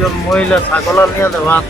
একজন মহিলা ছাগল নিয়ে দেওয়ার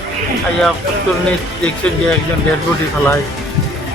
আইয়া পুতুল নিয়ে দেখছেন যে একজন ডেড ফেলায়।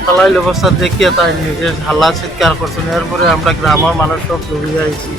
ফেলাইল অবস্থা দেখিয়ে তাই নিজে হাল্লা চিৎকার করছেন এরপরে আমরা গ্রামের মানুষ সব দৌড়িয়ে আইছি।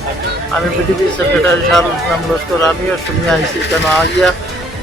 আমি বিডিপি সেক্রেটারি শাহরুখ ইসলাম লস্কর, আমিও শুনে আইছি। কেন আইয়া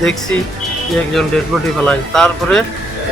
দেখছি যে একজন ডেড বডি ফেলাই তারপরে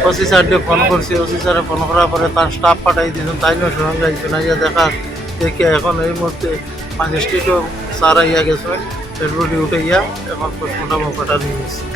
ওসি স্যারকে ফোন করছি। ওসি স্যারে ফোন করার পরে তার স্টাফ পাঠাই দিয়েছেন। তাই নিয়ে সঙ্গে আইছেন আইয়া দেখা দেখে এখন এই মুহূর্তে ম্যাজিস্ট্রেটও স্যার আইয়া গেছেন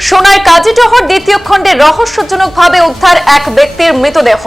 সোনার কাজিটহর দ্বিতীয় খণ্ডে রহস্যজনকভাবে উদ্ধার এক ব্যক্তির মৃতদেহ।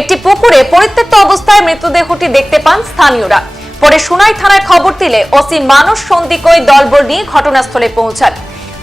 একটি পুকুরে পরিত্যক্ত অবস্থায় মৃতদেহটি দেখতে পান স্থানীয়রা। পরে সোনাই থানায় খবর দিলে ওসি মানস সন্দিকই দলবল নিয়ে ঘটনাস্থলে পৌঁছান।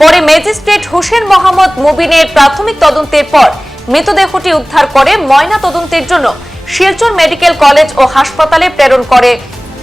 পরে ম্যাজিস্ট্রেট হোসেন মোহাম্মদ মুবিনের প্রাথমিক তদন্তের পর মৃতদেহটি উদ্ধার করে ময়না তদন্তের জন্য শিলচর মেডিকেল কলেজ ও হাসপাতালে প্রেরণ করে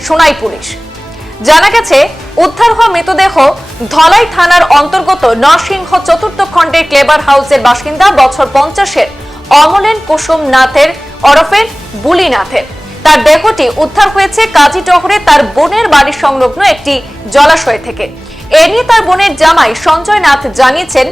সোনাই পুলিশ। জানা গেছে উদ্ধার হওয়া মৃতদেহ ধলাই থানার অন্তর্গত নরসিংহ চতুর্থ খণ্ডের ক্লেবার হাউসের বাসিন্দা বছর পঞ্চাশের অমলেন কুসুম নাথের ওরফের বুলি নাথের তার দেহটি উদ্ধার হয়েছে কাজীটহরে তার বোনের বাড়ি সংলগ্ন একটি জলাশয় থেকে। এ নিয়ে তার বোনের জামাই সঞ্জয় নাথ জানিয়েছেন,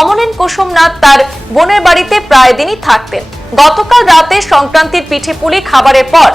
অমলেন কুসুম নাথ তার বোনের বাড়িতে প্রায় দিনই থাকতেন। গতকাল রাতে সংক্রান্তির পিঠে পুলি খাবারের পর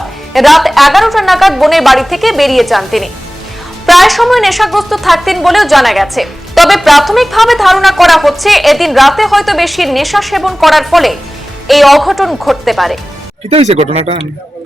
রাত এগারোটা নাগাদ বোনের বাড়ি থেকে বেরিয়ে যান তিনি। প্রায় সময় নেশাগ্রস্ত থাকতেন বলেও জানা গেছে। তবে প্রাথমিকভাবে ধারণা করা হচ্ছে এদিন রাতে হয়তো বেশি নেশা সেবন করার ফলে এই অঘটন ঘটতে পারে। কিতা হয়েছে ঘটনাটা?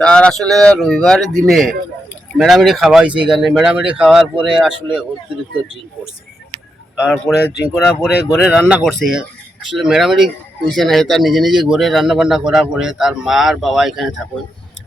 তার আসলে রবিবার দিনে মেড়ামেড়ি খাওয়া হয়েছে এখানে। মেড়ামেড়ি খাওয়ার পরে আসলে অতিরিক্ত ড্রিঙ্ক করছে। তারপরে ড্রিঙ্ক করার পরে ঘরে রান্না করছে। আসলে মেড়ামেড়ি হয়েছে না তার নিজে নিজে ঘরে রান্না বান্না করার পরে তার মা আর বাবা এখানে থাকুন।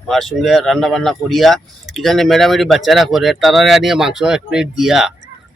মার সঙ্গে রান্না বান্না করিয়া এখানে মেড়ামেড়ি বাচ্চারা করে তারা আনিয়ে মাংস এক প্লেট দিয়া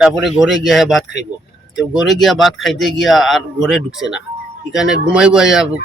তারপরে ঘরে গিয়া ভাত খাইব। তো ঘরে গিয়া ভাত খাইতে গিয়া আর ঘরে ঢুকছে না। এখানে ঘুমাইব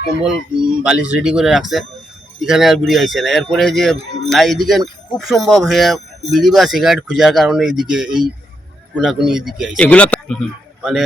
কম্বল বালিশ রেডি করে রাখছে এখানে আর ঘুরে আইছে না। এরপরে যে না এদিকে খুব সম্ভব হয়ে বিড়ি বা সিগারেট খোঁজার কারণে এদিকে এই কোনাকুনি এদিকে আইছে। এগুলা মানে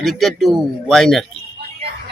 এডিক্টেড টু ওয়াইন আর কি।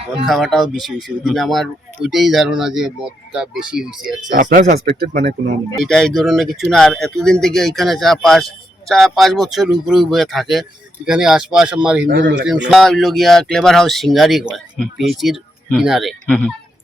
মদ খাওয়াটাও বেশি হয়েছে ওইদিন আমার ওইটাই ধারণা যে মদটা বেশি হয়েছে আপনার সাসপেক্টেড মানে কোনো এটা এই ধরনের কিছু না আর এতদিন থেকে এখানে চা পাঁচ চা পাঁচ বছর উপরে বয়ে থাকে। এখানে আশপাশ আমার হিন্দু মুসলিম সব হইল গিয়া ক্লেবার হাউস সিঙ্গারি কয় পিএইচির কিনারে।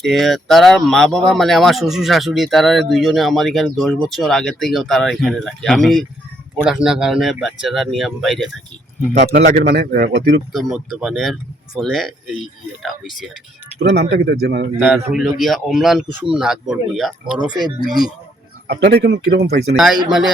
তে তারার মা বাবা মানে আমার শ্বশুর শাশুড়ি তারা দুইজনে আমার এখানে দশ বছর আগের থেকেও তারা এখানে রাখে আমি পড়াশোনার কারণে বাচ্চারা নিয়ম বাইরে থাকি। তো আপনার লাগের মানে অতিরিক্ত মদ্যপানের ফলে এই ইয়েটা হয়েছে আর কি। পুরো নামটা কি মানে তার হইল গিয়া অম্লান কুসুম নাথ বড়বইয়া বরফে বুলি। আপনারা এরকম কীরকম পাইছেন? তাই মানে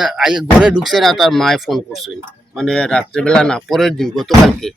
ঘরে ঢুকছে না তার মায়ে ফোন করছেন মানে রাত্রেবেলা না পরের দিন গতকালকে।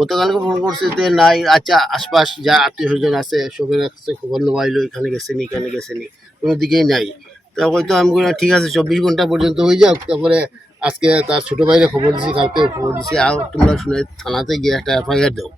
গতকালকে ফোন করছে যে নাই আচ্ছা আশপাশ যা আত্মীয় স্বজন আছে সবের কাছে খবর নেওয়াইলো এখানে গেছেনি এখানে গেছেনি। কোনো দিকেই নাই। তা হয়তো আমি ঠিক আছে চব্বিশ ঘণ্টা পর্যন্ত হয়ে যাক। তারপরে আজকে তার ছোটো ভাইরে খবর দিছি, কালকে খবর দিছি, আর তোমরা শুনে থানাতে গিয়ে একটা এফআইআর দাও।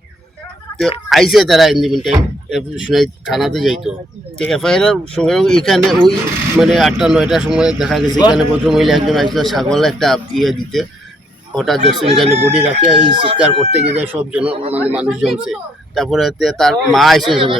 তো আইসে তারা ইন দি টাইম শুনে থানাতে যাইতো। তো এফআইআর সঙ্গে এখানে ওই মানে আটটা নয়টার সময় দেখা গেছে, এখানে ভদ্রমহিলা একজন আসছিল ছাগল একটা ইয়ে দিতে। হঠাৎ দেখছেন এখানে বডি রাখিয়া এই চিৎকার করতে গিয়ে সব জন মানে মানুষ জমছে। তারপরে তার মা আইসে সঙ্গে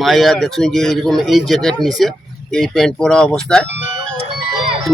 মা ইয়া দেখছেন যে এরকম এই জ্যাকেট নিছে, এই প্যান্ট পরা অবস্থায়।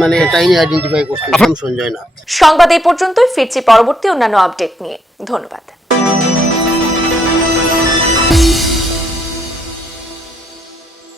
মানে এটাই আইডেন্টিফাই করতে সঞ্জয় নাথ। সংবাদ এই পর্যন্তই ফিরছি পরবর্তী অন্যান্য আপডেট নিয়ে। ধন্যবাদ।